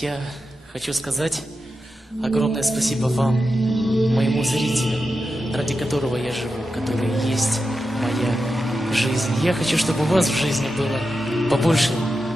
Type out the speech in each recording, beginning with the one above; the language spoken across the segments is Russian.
Я хочу сказать огромное спасибо вам, моему зрителю, ради которого я живу, который есть моя жизнь. Я хочу, чтобы у вас в жизни было побольше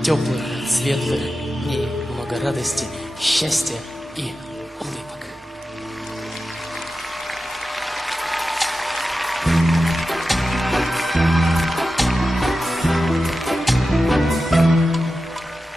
теплых, светлых дней, много радости, счастья и улыбок.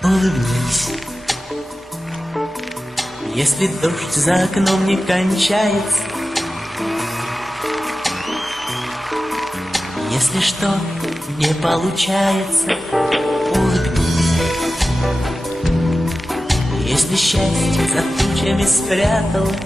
Улыбнись. Если дождь за окном не кончается, Если что не получается, улыбнись. Если счастье за тучами спряталось,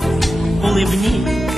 улыбнись.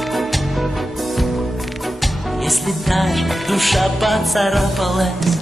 Если даже душа поцарапалась,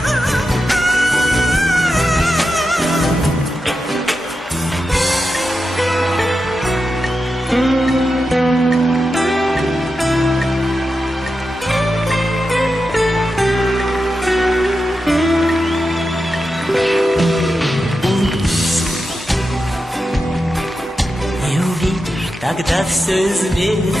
тогда все изменится.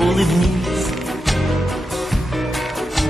Улыбнись.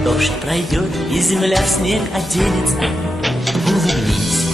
Дождь пройдет, и земля в снег оденется. Улыбнись.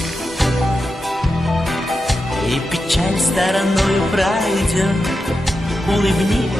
И печаль стороною пройдет. Улыбнись.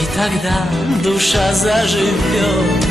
И тогда душа заживет.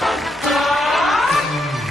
啊啊啊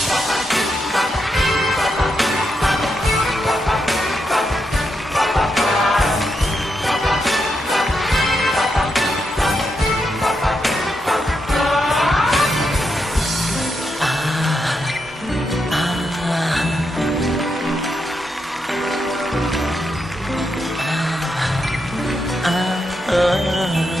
啊！